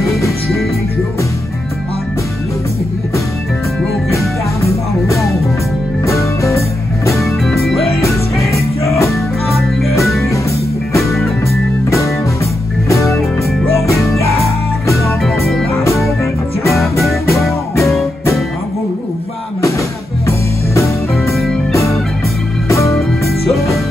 It's really cool.